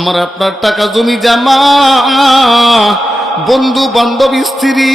আমার আপনার টাকা জমি জামা, বন্ধু বান্ধব, স্ত্রী,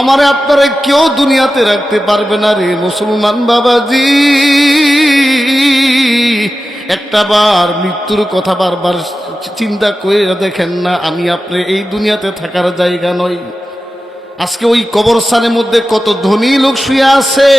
আমার আপনারা কেউ দুনিয়াতে রাখতে পারবে না রে মুসলমান বাবাজি। একটা বার মৃত্যুর কথা বারবার চিন্তা করে দেখেন না, আমি আপনি এই দুনিয়াতে থাকার জায়গা নই। আজকে ওই কবরস্থানের মধ্যে কত ধনী লোক শুয়ে আছে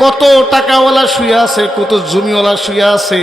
কত টাকাওয়ালা শুয়ে আছে, কত জমিওয়ালা শুয়ে আছে,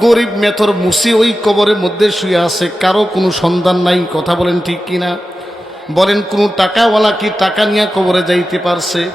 গরিব মেথর মুসি ওই কবরের মধ্যে শুয়ে আছে, কারও কোনো সন্ধান নাই, কথা বলেন ঠিক কিনা? বলেন, কোনো টাকাওয়ালা কি টাকা নিয়ে কবরে যাইতে পারছে?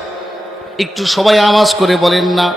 একটু সবাই আওয়াজ করে বলেন না।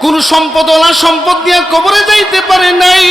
কোন সম্পদওয়ালা সম্পদ নিয়ে কবরে যাইতে পারে নাই।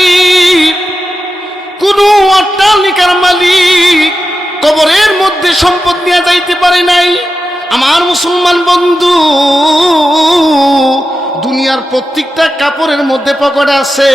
কোন অট্টালিকার মালিক কবরের মধ্যে সম্পদ নিয়ে যাইতে পারে নাই। আমার মুসলমান বন্ধু, দুনিয়ার প্রত্যেকটা কাপড়ের মধ্যে পকেট আছে,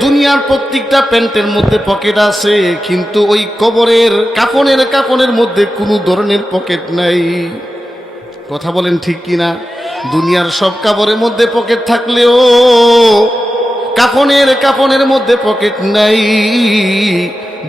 দুনিয়ার প্রত্যেকটা প্যান্টের মধ্যে পকেট আছে, কিন্তু ওই কবরের কাপড়ের কাপড়ের মধ্যে কোনো ধরনের পকেট নাই। কথা বলেন ঠিক কিনা? দুনিয়ার সব কাপড়ের মধ্যে পকেট থাকলেও কাফনের কাফনের মধ্যে পকেট নাই।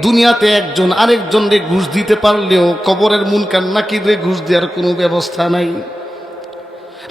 দুনিয়াতে একজন আরেকজন রে ঘুষ দিতে পারলেও কবরের মুন কান্নাকিরে ঘুষ দেওয়ার কোনো ব্যবস্থা নাই।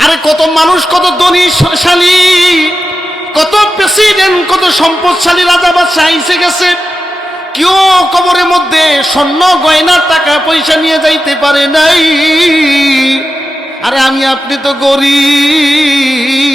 আরে কত মানুষ, কত ধনীশালী কত প্রেসিডেন্ট, কত সম্পদশালী রাজা বাদশাহ এসে গেছে। কেউ কবরের মধ্যে স্বর্ণ, গয়না, টাকা, পয়সা নিয়ে যাইতে পারে নাই। আরে আমি, আপনি তো গরিব।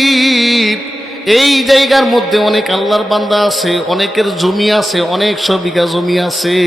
এই জায়গার মধ্যে অনেক আল্লাহর বান্দা আছে, অনেকের জমি আছে, অনেক বিঘা জমি আছে।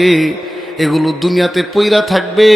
এগুলো দুনিয়াতে পইরা থাকবে।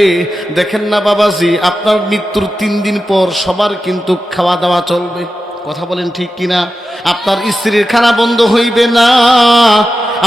দেখেন না বাবাজি, আপনার মৃত্যুর তিন দিন পর সবার কিন্তু খাওয়া দাওয়া চলবে। কথা বলেন ঠিক কিনা? আপনার স্ত্রীর খানা বন্ধ হইবে না।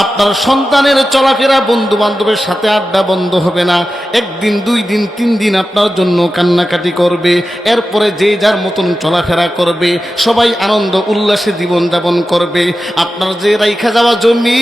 আপনার সন্তানের চলাফেরা বন্ধু বান্ধবের সাথে আড্ডা বন্ধ হবে না। একদিন, দুই দিন, তিন দিন আপনার জন্য কান্নাকাটি করবে। এরপরে যে যার মতন চলাফেরা করবে, সবাই আনন্দ, উল্লাসে জীবন যাপন করবে। আপনার যে রাইখা যাওয়া জমি,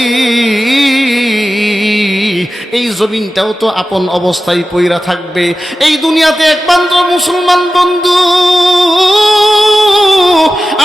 এই জমিনটাও তো আপন অবস্থায় পইরা থাকবে। এই দুনিয়াতে একমাত্র মুসলমান বন্ধু,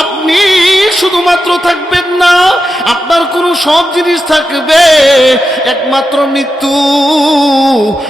আপনি শুধুমাত্র কোনো সব জিনিস থাকবে। একমাত্র মৃত্যু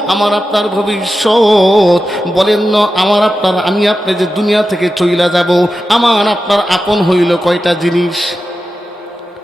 আমার আপনার ভবিষ্যৎ। বলেন না, আমার আপনার, আমি আপনি যে দুনিয়া থেকে চইলা যাব, আমার আপনার আপন হইল কয়টা জিনিস?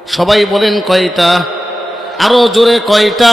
সবাই বলেন কয়টা? আরও জোরে কয়টা?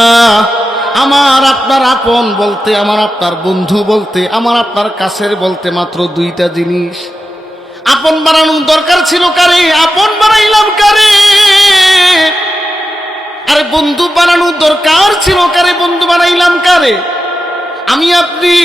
আমার আপনার আপন বলতে, আমার আপনার বন্ধু বলতে, আমার আপনার কাছের বলতে মাত্র দুইটা জিনিস। আপন বানানোর দরকার ছিল কারে? আপন বানাইলাম কারে? বন্ধু বানানো দরকার ছিল, কারে বন্ধু বানাইলাম কারে? আমি আপনি,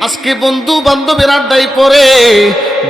আজকে বন্ধু বান্ধবের আড্ডায় পড়ে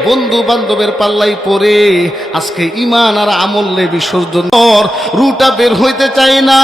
বন্ধু বান্ধবের পাল্লাই পরে আজকে ইমান আর আমলে বিসর্জন রুটা বের হইতে চায় না।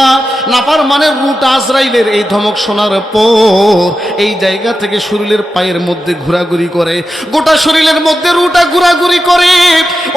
নাপার মানে রুটা আজরাইলের এই ধমক শোনার পর এই জায়গা থেকে শরীরের পায়ের মধ্যে ঘোরাঘুরি করে। গোটা শরীরের মধ্যে রুটা ঘোরাঘুরি করে।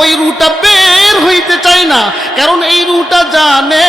ওই রুটা বের হইতে চায় না, কারণ এই রুটা জানে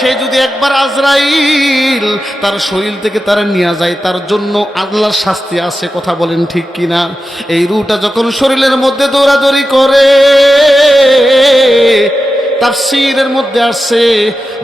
সে যদি একবার আজরাইল তার শরীর থেকে তারা নিয়ে যায়, তার জন্য আল্লাহর শাস্তি আছে কথা বলেন ঠিক কিনা? এই রুটা যখন শরীরের মধ্যে দৌড়াদৌড়ি করে, তাফসীরের মধ্যে আসছে,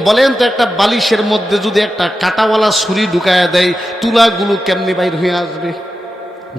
বলেন তো একটা বালিশের মধ্যে যদি একটা কাটাওয়ালা ছুরি ঢুকায়া দেয়, তুলাগুলো কেমনি বাইর হয়ে আসবে?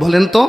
বলেন তো,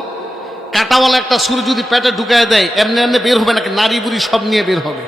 কাটাওয়ালা একটা ছুরি যদি পেটে ঢুকায় দেয়, এমনি এমনি বের হবে নাকি? নারী বুড়ি সব নিয়ে বের হবে।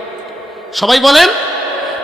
সবাই বলেন?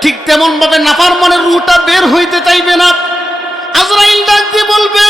ঠিক তেমন ভাবে নাফার মনের রুটা বের হইতে চাইবে না। আজরাইল ডাক দিয়ে বলবে,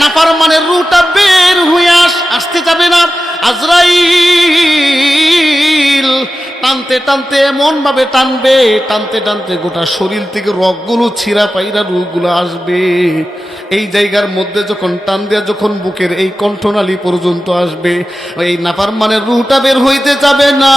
নাফার মানের রুটা বের হয়ে আস, আসতে যাবে না। আজরাইল টানতে টানতে এমন ভাবে টানবে, টানতে টানতে গোটা শরীর থেকে রগগুলো ছিঁড়া পাইরা রুগুলো আসবে। এই জায়গার মধ্যে যখন টান দেয়া যখন বুকের এই কণ্ঠনালী পর্যন্ত আসবে, এই নাপার মানের রুটা বের হইতে যাবে না।